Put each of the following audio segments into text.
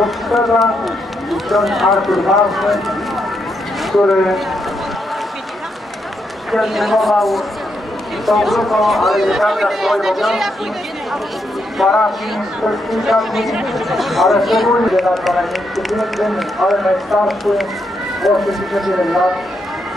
Sprzeda ksiądz Artur Ważny, który pielęgnował tą grupą, ale nie sprawdza swoje obowiązki parafii bezpiecznej, ale szczególnie na najmniejszy pięknym, ale najstarszy, 87 lat,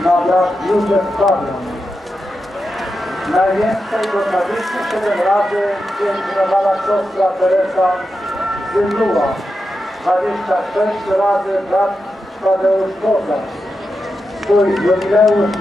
na brat Józef Fabian. Najwięcej do 27 razy pielęgnowana siostra Teresa Zyndula. 26 razy brat Tadeusz Kozak. Swój jubileusz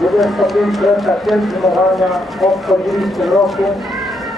25-lecia pielgrzymowania obchodzili w tym roku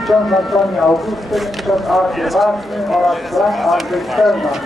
ksiądz Antoni Augustyn, ksiądz Artur Ważny oraz brat Andrzej Stelman.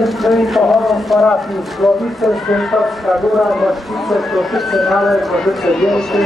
Jeszcze i pochodzą z parafii Skłowice, Świętowska Góra, Mościce, Kruszyce Małe, Korzyce Wielkie,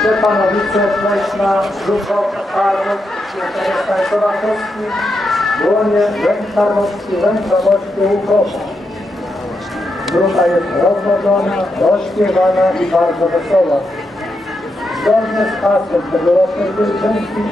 Stepanowice, Leśna, Żukow, Karnów, Świętego Stanisława Kowski, Dłonie, Łęk Tarnowski, Łęk Zamośki, Łukowa. Grupa jest rozwodzona, rozśpiewana i bardzo wesoła. Zgodnie z hasłem tegorocznej pielgrzymki,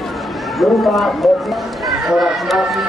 grupa modli oraz nami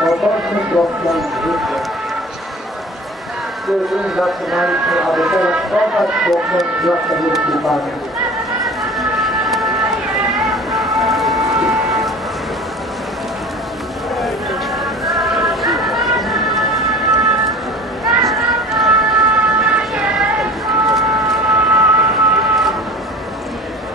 Pogodny gościom życie. Którzy zaczynaliśmy, aby teraz oddać pokłon dla Stawieckiej Panie.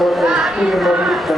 Po tej chwili modlitwę,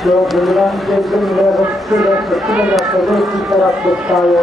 którą wybrałem pielgrzymi leżą w tyle, na korzyści teraz dostają.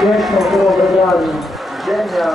Piękną, którą wybrali, ziemia,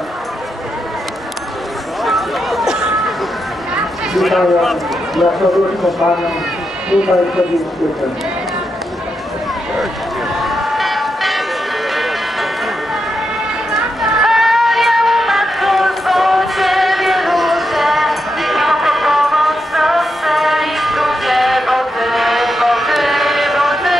witają dla kobietką Panią tutaj przed Instytutem.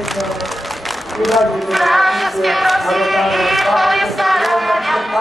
Za wszystkie troski i Twoje starania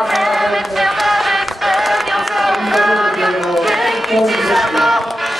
Chcemy Cię darzyć, spełnią zaufanie Dzięki Ci za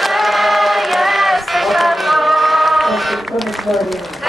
że jesteś